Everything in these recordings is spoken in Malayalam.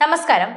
നമസ്കാരം.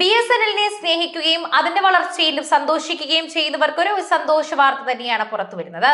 ബി എസ് എൻ എല്ലിനെ സ്നേഹിക്കുകയും അതിന്റെ വളർച്ചയിലും സന്തോഷിക്കുകയും ചെയ്യുന്നവർക്ക് ഒരു സന്തോഷ വാർത്ത തന്നെയാണ് പുറത്തു വരുന്നത്.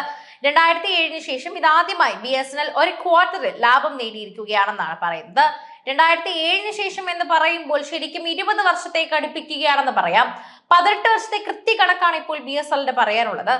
രണ്ടായിരത്തി ഏഴിന് ശേഷം ഇതാദ്യമായി ബി എസ് എൻ എൽ ഒരു ക്വാർട്ടറിൽ ലാഭം നേടിയിരിക്കുകയാണെന്നാണ് പറയുന്നത്. രണ്ടായിരത്തി ഏഴിന് ശേഷം എന്ന് പറയുമ്പോൾ ശരിക്കും ഇരുപത് വർഷത്തേക്ക് അടുപ്പിക്കുകയാണെന്ന് പറയാം. പതിനെട്ട് വർഷത്തെ കൃത്യ കണക്കാണ് ഇപ്പോൾ ബി എസ് എല്ലിന്റെ പറയാനുള്ളത്.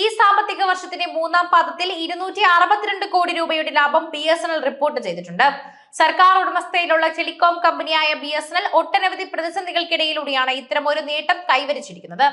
ഈ സാമ്പത്തിക വർഷത്തിന്റെ മൂന്നാം പാദത്തിൽ ഇരുന്നൂറ്റി അറുപത്തിരണ്ട് കോടി രൂപയുടെ ലാഭം B S N L report ചെയ്തിട്ടുണ്ട്. സർക്കാർ ഉടമസ്ഥയിലുള്ള ടെലികോം കമ്പനിയായ ബി എസ് എൻ എൽ ഒട്ടനവധി പ്രതിസന്ധികൾക്കിടയിലൂടെയാണ് ഇത്തരം ഒരു നേട്ടം കൈവരിച്ചിരിക്കുന്നത്.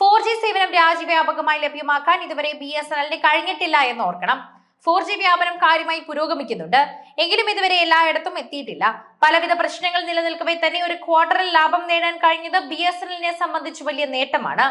ഫോർ ജി സേവനം രാജ്യവ്യാപകമായി ലഭ്യമാക്കാൻ ഇതുവരെ ബി എസ് എൻ എല്ലിന് കഴിഞ്ഞിട്ടില്ല എന്ന് ഓർക്കണം. ഫോർ ജി വ്യാപനം കാര്യമായി പുരോഗമിക്കുന്നുണ്ട്. എങ്കിലും ഇതുവരെ എല്ലായിടത്തും എത്തിയിട്ടില്ല. പലവിധ പ്രശ്നങ്ങൾ നിലനിൽക്കവേ തന്നെ ഒരു ക്വാർട്ടറിൽ ലാഭം നേടാൻ കഴിഞ്ഞത് ബി എസ് എൻ എല്ലിനെ സംബന്ധിച്ച് വലിയ നേട്ടമാണ്.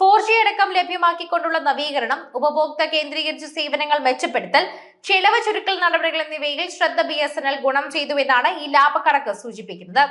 ഫോർ ജി അടക്കം ലഭ്യമാക്കിക്കൊണ്ടുള്ള നവീകരണം ഉപഭോക്തൃ കേന്ദ്രീകരിച്ച സേവനങ്ങൾ മെച്ചപ്പെടുത്തൽ ചെലവ് ചുരുക്കൽ നടപടികൾ എന്നിവയിൽ ശ്രദ്ധ ബി എസ് എൻ എൽ ഗുണം ചെയ്തുവെന്നാണ് ഈ ലാഭക്കണക്ക് സൂചിപ്പിക്കുന്നത്.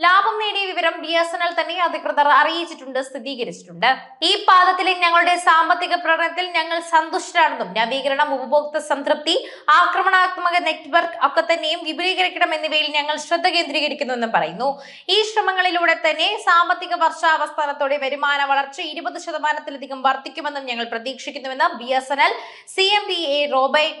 ലാഭം നേടിയ വിവരം ബി എസ് എൻ എൽ തന്നെ അധികൃതർ അറിയിച്ചിട്ടുണ്ട് സ്ഥിരീകരിച്ചിട്ടുണ്ട്. ഈ പാദത്തിലെ ഞങ്ങളുടെ സാമ്പത്തിക പ്രകടനത്തിൽ ഞങ്ങൾ സന്തുഷ്ടരാണെന്നും നവീകരണം ഉപഭോക്തൃ സംതൃപ്തി ആക്രമണാത്മക നെറ്റ്വർക്ക് ഒക്കെ തന്നെയും വിപുലീകരിക്കണം എന്നിവയിൽ ഞങ്ങൾ ശ്രദ്ധ കേന്ദ്രീകരിക്കുന്നുവെന്നും പറയുന്നു. ഈ ശ്രമങ്ങളിലൂടെ തന്നെ സാമ്പത്തിക വർഷാവസാനത്തോടെ വരുമാന വളർച്ച ഇരുപത് ശതമാനത്തിലധികം വർദ്ധിക്കുമെന്നും ഞങ്ങൾ പ്രതീക്ഷിക്കുന്നുവെന്ന് B S N L C M D A Robert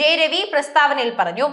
J Ravi പ്രസ്താവനയിൽ പറഞ്ഞു.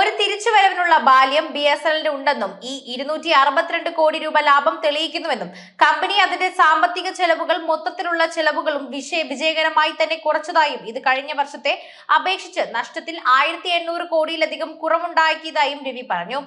ഒരു തിരിച്ചുവരവിനുള്ള ബാല്യം ബി എസ് എൻ എല്ലിന് ഉണ്ടെന്നും ഈ ഇരുന്നൂറ്റി അറുപത്തിരണ്ട് കോടി രൂപ ലാഭം തെളിയിക്കുന്നുവെന്നും കമ്പനി അതിന്റെ സാമ്പത്തിക ചെലവുകൾ മൊത്തത്തിലുള്ള ചെലവുകളും വിഷയ വിജയകരമായി തന്നെ കുറച്ചതായും ഇത് കഴിഞ്ഞ വർഷത്തെ അപേക്ഷിച്ച് നഷ്ടത്തിൽ ആയിരത്തി എണ്ണൂറ് കോടിയിലധികം കുറവുണ്ടാക്കിയതായും രവി പറഞ്ഞു.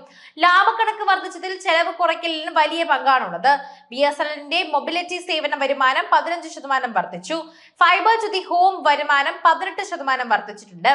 ലാഭക്കണക്ക് വർദ്ധിച്ചതിൽ ചെലവ് കുറയ്ക്കലിന് വലിയ പങ്കാണുള്ളത്. ബി എസ് എല്ലിന്റെ മൊബിലിറ്റി സേവന വരുമാനം പതിനഞ്ച് ശതമാനം വർദ്ധിച്ചു. ഫൈബർ ടു ദി ഹോം വരുമാനം പതിനെട്ട് ശതമാനം വർദ്ധിച്ചിട്ടുണ്ട്.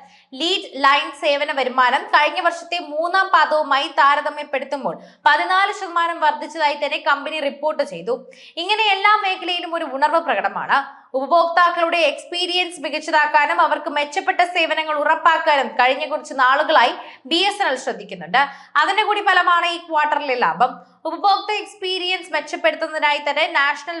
ലീഡ് ലൈൻ സേവന വരുമാനം കഴിഞ്ഞ വർഷത്തെ മൂന്നാം പാദവുമായി താരതമ്യപ്പെടുത്തുമ്പോൾ പതിനാല് ശതമാനം വർദ്ധിച്ചതായി തന്നെ കമ്പനി റിപ്പോർട്ട് ചെയ്തു. ഇങ്ങനെ എല്ലാ മേഖലയിലും ഒരു ഉണർവ് പ്രകടമാണ്. ഉപഭോക്താക്കളുടെ എക്സ്പീരിയൻസ് മികച്ചതാക്കാനും അവർക്ക് മെച്ചപ്പെട്ട സേവനങ്ങൾ ഉറപ്പാക്കാനും കഴിഞ്ഞ കുറച്ച് നാളുകളായി ബി എസ് എൻ എൽ ശ്രദ്ധിക്കുന്നുണ്ട്. അതിന്റെ കൂടി ഫലമാണ് ഈ ക്വാർട്ടറിലെ ലാഭം. ഉപഭോക്തൃ എക്സ്പീരിയൻസ് മെച്ചപ്പെടുത്തുന്നതിനായി തന്നെ national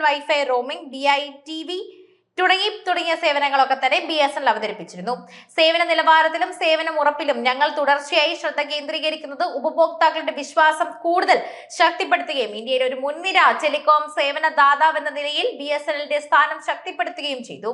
wifi roaming D I T V തുടങ്ങി തുടങ്ങിയ സേവനങ്ങളൊക്കെ തന്നെ ബി എസ് എൻ അവതരിപ്പിച്ചിരുന്നു. സേവന നിലവാരത്തിലും സേവനം ഉറപ്പിലും ഞങ്ങൾ തുടർച്ചയായി ശ്രദ്ധ കേന്ദ്രീകരിക്കുന്നത് ഉപഭോക്താക്കളുടെ വിശ്വാസം കൂടുതൽ ശക്തിപ്പെടുത്തുകയും ഇന്ത്യയിലെ ഒരു മുൻനിര ടെലികോം സേവന ദാതാവ് എന്ന നിലയിൽ ബി എസ് എൻ എല്ലിന്റെ സ്ഥാനം ശക്തിപ്പെടുത്തുകയും ചെയ്തു.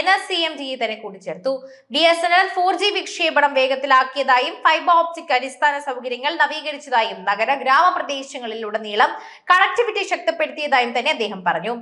എന്ന് സി എം ജി തന്നെ കൂട്ടിച്ചേർത്തു. B S N L four G വിക്ഷേപണം വേഗത്തിലാക്കിയതായും ഫൈബർ ഓപ്റ്റിക് അടിസ്ഥാന സൗകര്യങ്ങൾ നവീകരിച്ചതായും നഗര ഗ്രാമപ്രദേശങ്ങളിലുടനീളം കണക്ടിവിറ്റി ശക്തിപ്പെടുത്തിയതായും തന്നെ അദ്ദേഹം പറഞ്ഞു.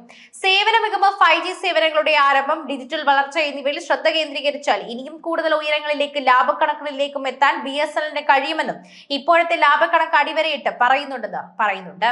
സേവന മികവ് ഫൈവ് ജി സേവനങ്ങളുടെ ആരംഭം ഡിജിറ്റൽ വളർച്ച എന്നിവയിൽ ശ്രദ്ധ കേന്ദ്രീകരിച്ചാൽ ഇനിയും കൂടുതൽ ഉയരങ്ങളിലേക്ക് ലാഭക്കണക്കുകളിലേക്കും എത്താൻ ബി എസ് എല്ലിന് കഴിയുമെന്നും ഇപ്പോഴത്തെ ലാഭക്കണക്ക് അടിവരയിട്ട് പറയുന്നുണ്ടെന്ന് പറയുന്നുണ്ട്.